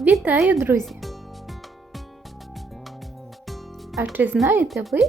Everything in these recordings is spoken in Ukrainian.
Вітаю, друзі! А чи знаєте ви,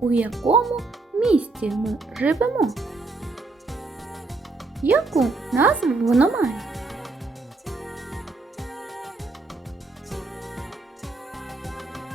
у якому місті ми живемо? Яку назву воно має?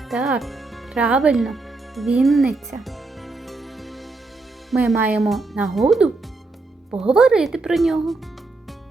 Так, правильно, Вінниця. Ми маємо нагоду поговорити про нього.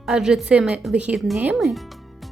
Адже цими вихідними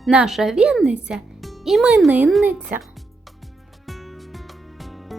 наша Вінниця іменинниця.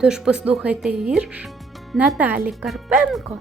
Тож послухайте вірш Наталі Карпенко.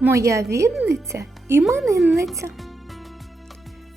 Моя Вінниця іменинниця.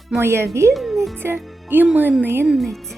Моя Вінниця іменинниця.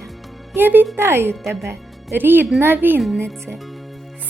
Я вітаю тебе, рідна Віннице.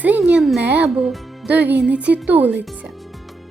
Синє небо до Вінниці тулиться.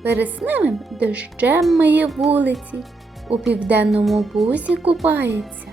Вересневим дощем миє вулиці, у південному бусі купається,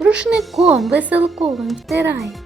рушником веселковим втирається.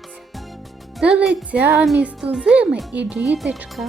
До лиця місту зими і літочка,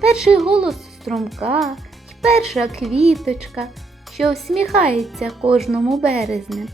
перший голос струмка, й перша квіточка, що всміхається кожному березнем,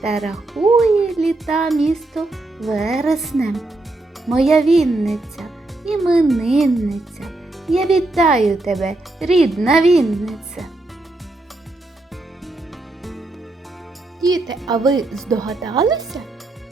та рахує літа місто вереснем. Моя Вінниця, іменинниця, я вітаю тебе, рідна Вінниця. Діти, а ви здогадалися,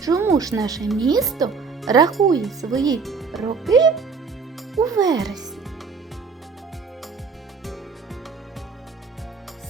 чому ж наше місто рахує свої роки у вересні?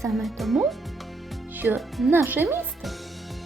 Саме тому, що наше місто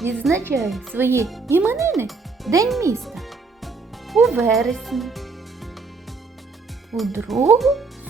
відзначає свої іменини День міста у вересні, у другу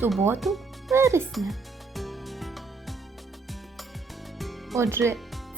суботу вересня. Отже,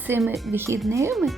цими вихідними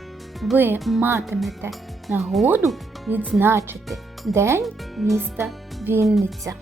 ви матимете нагоду відзначити День міста Вінниця.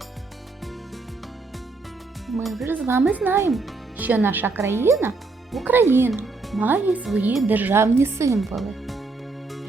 Ми вже з вами знаємо, що наша країна, Україна, має свої державні символи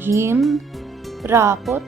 гімн, прапор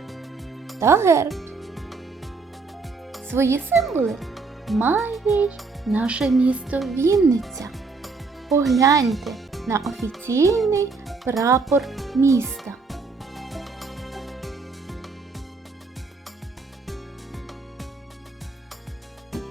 та герб. Свої символи має й наше місто Вінниця. Погляньте на офіційний прапор міста.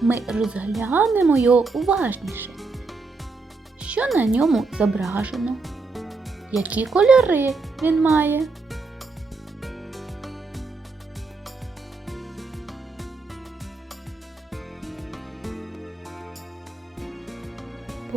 Ми розглянемо його уважніше. Що на ньому зображено? Які кольори він має?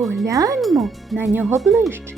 Погляньмо на нього ближче.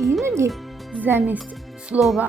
Іноді замість слова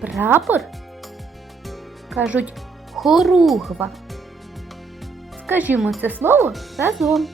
прапор кажуть хоругва. Скажімо це слово разом.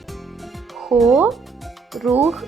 Хоругва.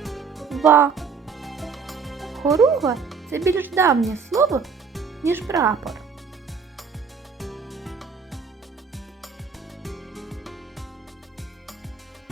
Хоругва це більш давнє слово, ніж прапор.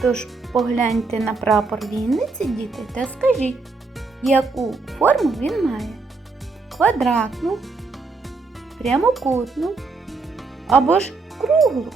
Тож погляньте на прапор Вінниці, діти, та скажіть, яку форму він має? Квадратну, прямокутну або ж круглу.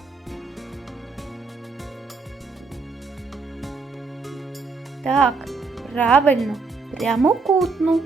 Так, правильно, прямокутну.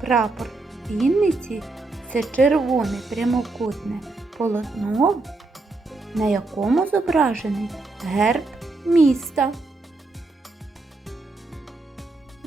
Прапор Вінниці це червоне прямокутне полотно, на якому зображений герб міста.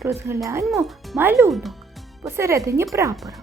Розгляньмо малюнок посередині прапора.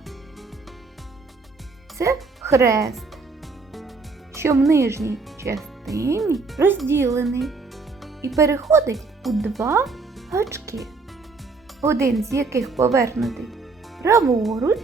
Це хрест, що в нижній частині розділений і переходить у два гачки, один з яких повернутий праворуч,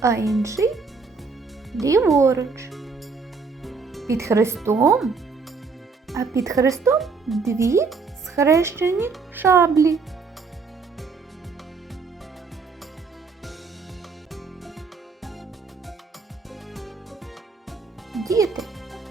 а інший ліворуч. Під хрестом, а під хрестом дві схрещені шаблі. Діти,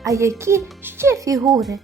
а які ще фігури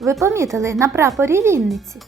ви помітили на прапорі Вінниці?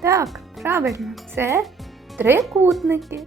Так, правильно, це трикутники.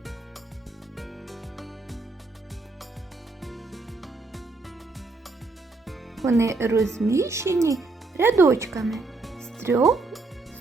Вони розміщені рядочками з трьох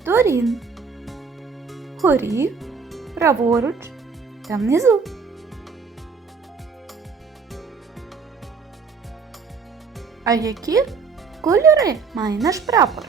сторін. Вгорі, праворуч та внизу. А які кольори має наш прапор?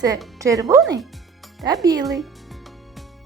Це червоний та білий.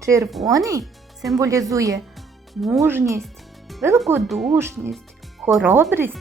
Червоний символізує мужність, великодушність, хоробрість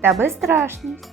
та безстрашність,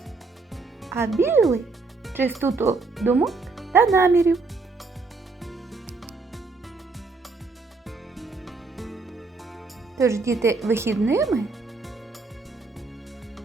а білий чистоту думок та намірів. Тож діти вихідними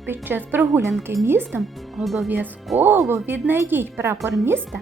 під час прогулянки містом обов'язково віднайдіть прапор міста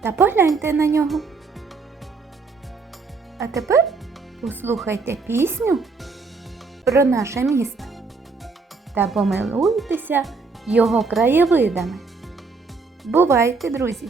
та погляньте на нього. А тепер послухайте пісню про наше місто та помилуйтеся його краєвидами. Бувайте, друзі!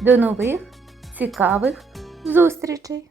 До нових цікавих зустрічей!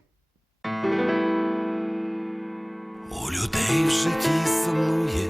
У людей в житті існує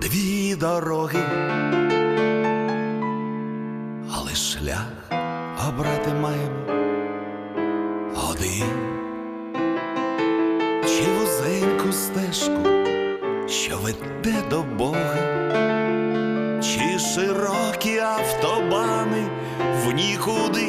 дві дороги, але шлях обрати маємо один, стежку, що веде до Бога, чи широкі автобани в нікуди.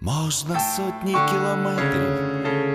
Можна сотні кілометрів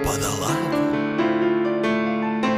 подолати,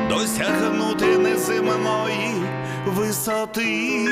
досягнути неземної висоти.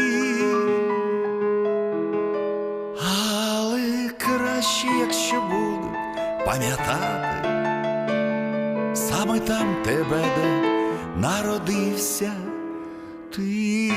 Але краще, якщо будуть пам'ятати, саме там тебе, де народився ти.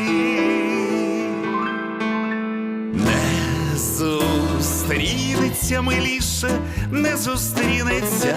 Не зустрінеться миліше, не зустрінеться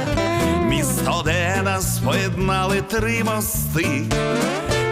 місто, де нас поєднали три мости,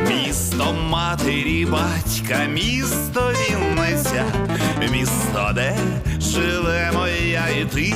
місто матері, батька, місто Вінниця, місто, де живемо я і ти,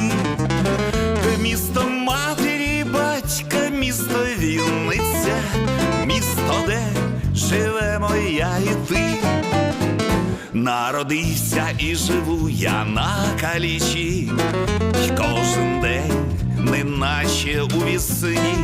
місто Народився і живу я на калічі, й кожен день, неначе у вісні,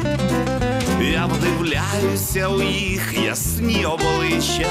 я вдивляюся у їх ясні обличчя,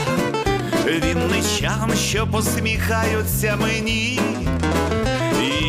вінничан, що посміхаються мені,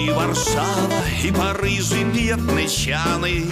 і Варшава, і Париж, і в'єтничани,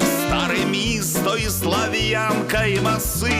старе місто, і слав'янка, і маси.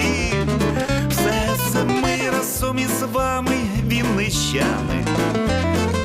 Ми разом із вами, вінничани.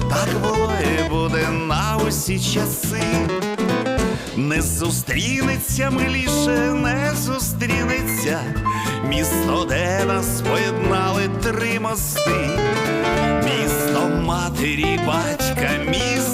Так було буде на усі часи. Не зустрінеться миліше, не зустрінеться місто, де нас поєднали три мости. Місто матері, батька, місто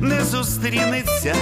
не зустрінеться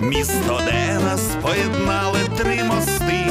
місто, де нас поєднали три мости.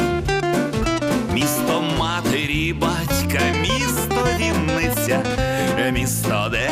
Місто матері, батька, місто Вінниця, місто, де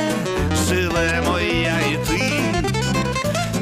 живемо я і ти.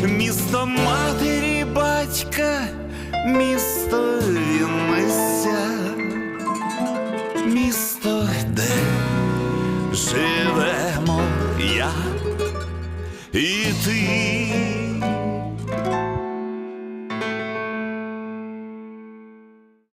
Місто матері, батька, місто Вінниця,